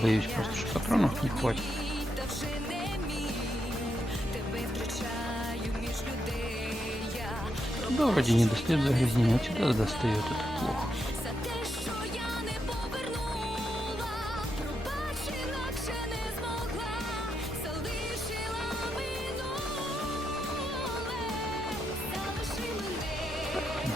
Боюсь просто, что патронов не хватит. Да, вроде не достает загрязнения, вот сюда достает, это плохо.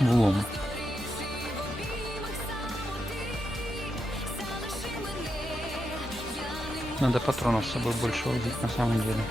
Влом. Надо патронов с собой больше возить на самом деле.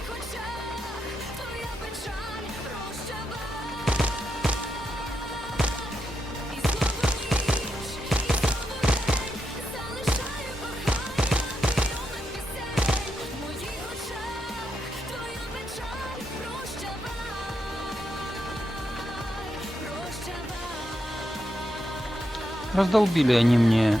Раздолбили они мне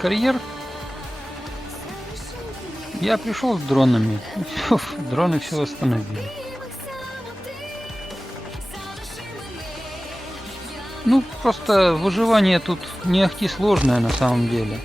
карьер. Я пришел с дронами. дроны все восстановили. Ну, просто выживание тут не ахти сложное на самом деле.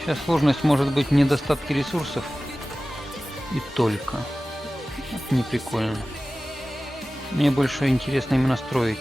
Сейчас сложность может быть в недостатке ресурсов. И только. Это не. Мне больше интересно именно строить.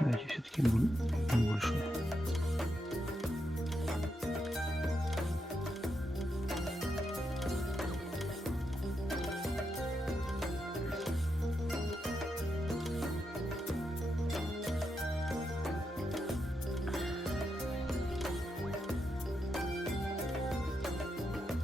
Давайте все-таки больше.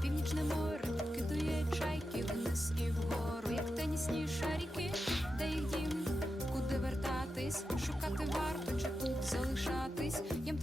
Північне море кидає чайки вниз і вгору, як тенісні шарики,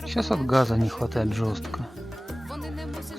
Сейчас от газа не хватает жестко.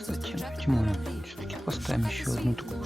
Зустрічати почему все-таки поставим еще одну такую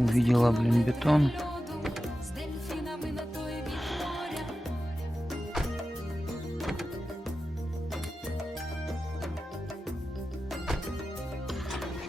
Увидела, блин, бетон.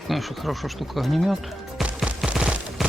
Конечно, хорошая штука огнемет.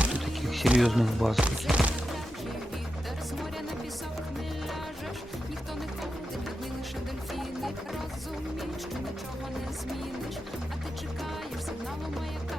Для таких серьезных баз каких. Що нічого не зміниш, а ти чекаєш сигналу маяка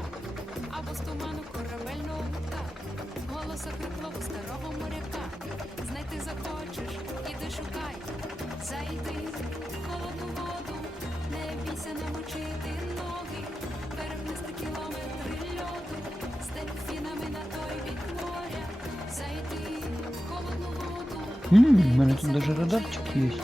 воду, М, у меня тут даже радарчик есть.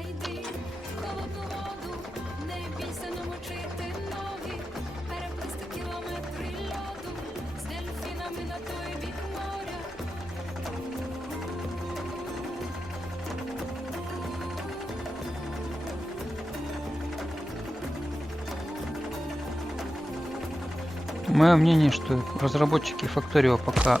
Мое мнение, что разработчики Factorio пока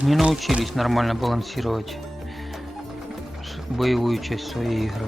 не научились нормально балансировать боевую часть своей игры.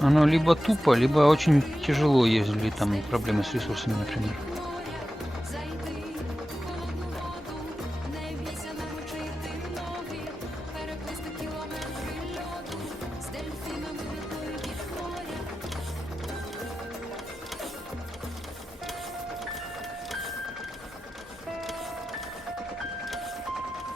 Оно либо тупо, либо очень тяжело, если там проблемы с ресурсами, например.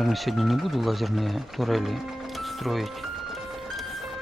Наверное, сегодня не буду лазерные турели строить.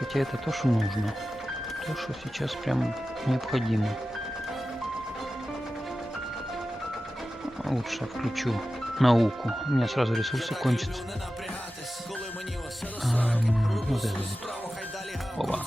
Хотя это то, что нужно. То, что сейчас прям необходимо. Лучше включу науку. У меня сразу ресурсы кончатся. Ам, вот это вот. Оба.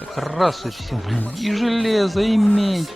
Так раз и все. И железо, и медь.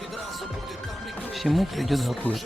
Всему придет гоплык.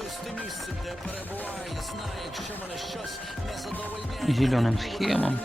Зеленым схемам.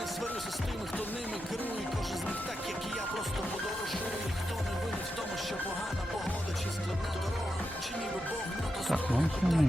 Так, ну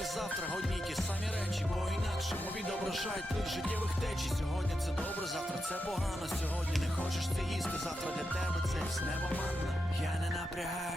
і завтра одні ті самі речі, бо інакше мові відображають тих життєвих течій. Сьогодні це добре, завтра це погано. Сьогодні не хочеш це їсти, завтра для тебе це з неба манна. Я не напрягаюсь,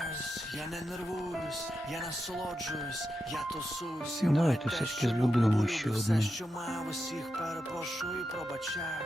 я не нервуюсь, я насолоджуюсь, я тусуюсь. Я Давайте те, все-таки що ще. Все, що маю усіх, перепрошую і пробачаю.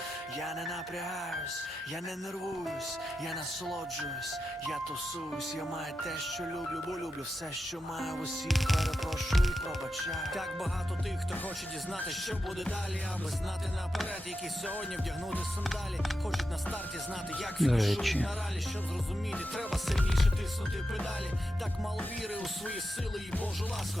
Я не напрягаюсь, я не нервуюсь, я насолоджуюсь, я тусуюсь, я маю те, що люблю, бо люблю все, що маю усіх, перепрошую і пробачаю. Так багато тих, хто хоче дізнати, що буде далі, аби знати наперед, які сьогодні вдягнути сандалі. Хочуть на старті знати, як фінішують на ралі, щоб зрозуміти, треба сильніше тиснути педалі. Так мало віри у свої сили і Божу ласку.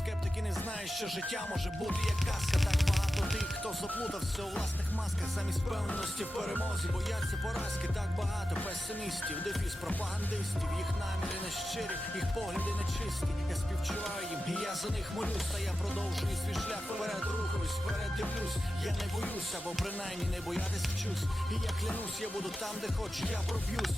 Скептики не знають, що життя може бути як казка. Так багато тих, хто заплутався у власних масках, замість впевненості в перемозі, бояться поразки. Так багато песимістів, дефіс пропагандистів. Їх наміри не щирі, їх погляди не чисті. Я співчуваю їм, і я за них молюсь. Та я продовжую свій шлях вперед рухаюсь, вперед дивлюсь. Я не боюсь, або принаймні не боятись вчусь. І я клянусь, я буду там, де хочу, я проб'юсь.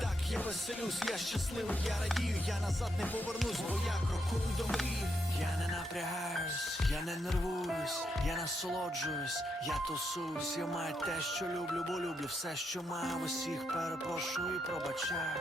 Так, я веселюсь, я щасливий, я радію, я назад не повернусь, бо я крокую до мрії. Я не напрягаюсь, я не нервуюсь, я насолоджуюсь, я тусуюсь, я маю те, що люблю, бо люблю все, що маю усіх, перепрошую і пробачаю.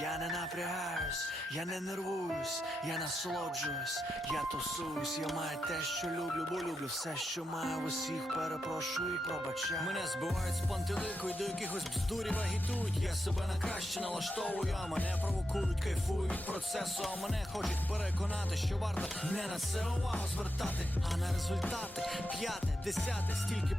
Я не напрягаюсь, я не нервуюсь, я насолоджуюсь, я тусуюсь, я маю те, що люблю, бо люблю все, що маю усіх, перепрошую і пробачаю. Мене збивають з пантелику і до якихось бздурів агітують. Я себе на краще налаштовую, а мене провокують, кайфують процесу, а мене хочуть переконати, що варто не на це увагу звертати, а на результати. П'яте, десяте, стільки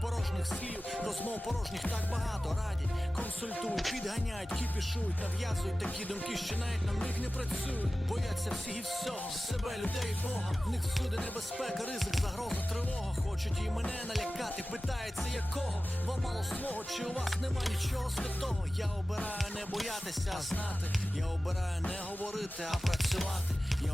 порожніх слів, розмов порожніх так багато радять, консультують, підганяють, кіпішують, нав'язують такі думки, що навіть на них не працюють. Бояться всіх і всього, себе, людей, Бога. В них всюди небезпека, ризик, загроза, тривога. Хочуть і мене налякати, питається якого. Вам мало свого, чи у вас нема нічого святого. Я обираю не боятися, а знати. Я обираю не говорити, а працювати. Я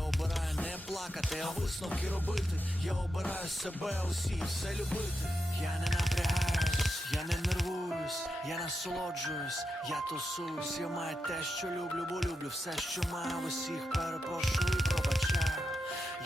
обираю не плакати, а висновки робити. Я обираю себе усі, все любити. Я не напрягаюсь, я не нервуюсь, я насолоджуюсь, я тусуюсь, я маю те, що люблю, бо люблю все, що маю усіх, перепрошую і пробачаю.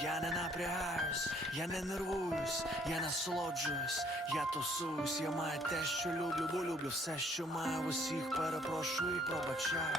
Я не напрягаюсь, я не нервуюсь, я насолоджуюсь, я тусуюсь, я маю те, що люблю, бо люблю все, що маю усіх, перепрошую і пробачаю.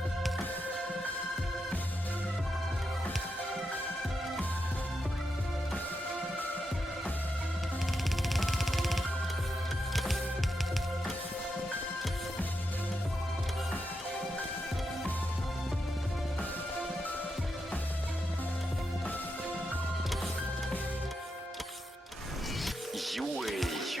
UA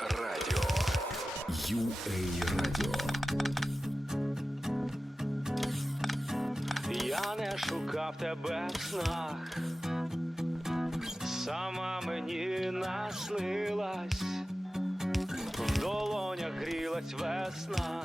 Радіо. UA Радіо. Я не шукав тебе в снах, сама мені наснилась, в долонях грілась весна,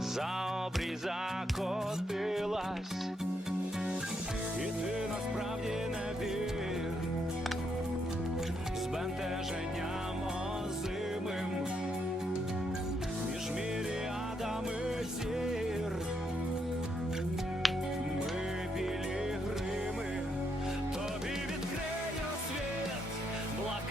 за обрій закотилась,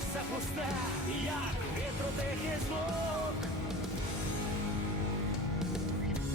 все пусте, як вітру тихий звук.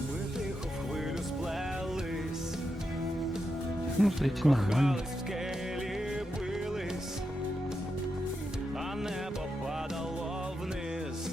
Ми тихо в хвилю сплелись, Ну, смотрите, нормально. кохались в скелі бились, а небо падало вниз.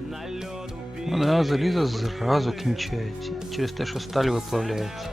На льоду Ну да, залізо зразу кінчається. Через те, що сталь виплавляється.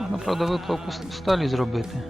Можна, правда, виплавку сталі зробити.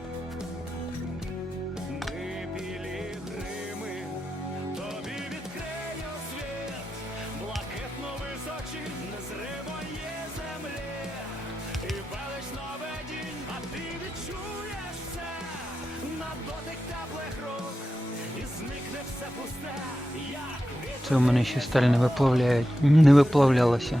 Це в мене ще сталь не виплавляють. Не виплавлялася.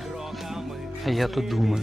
А я то думаю.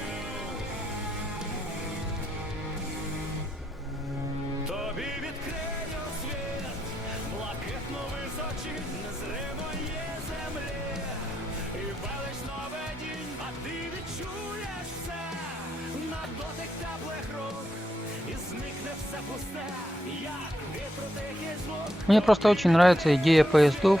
Мне просто очень нравится идея поездов,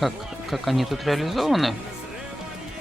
как, как они тут реализованы.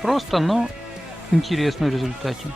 Просто, но интересно в результате.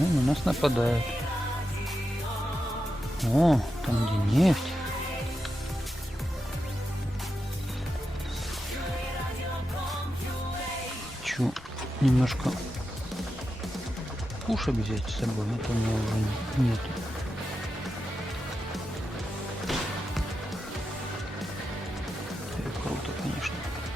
О, на нас нападают. О, там где нефть. Хочу немножко пушек взять с собой, это у меня уже нет.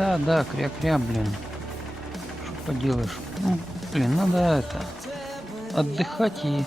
Да, да, кря-кря, блин. Что поделаешь? Ну, блин, надо это отдыхать и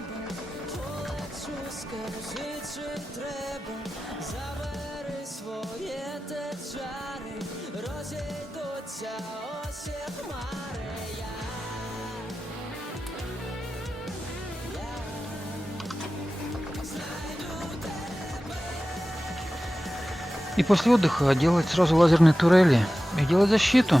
И после отдыха делать сразу лазерные турели и делать защиту.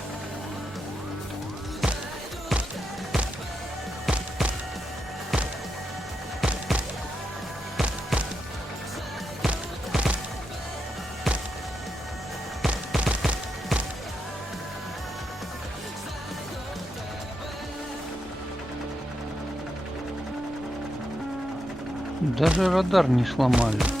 Даже радар не сломали.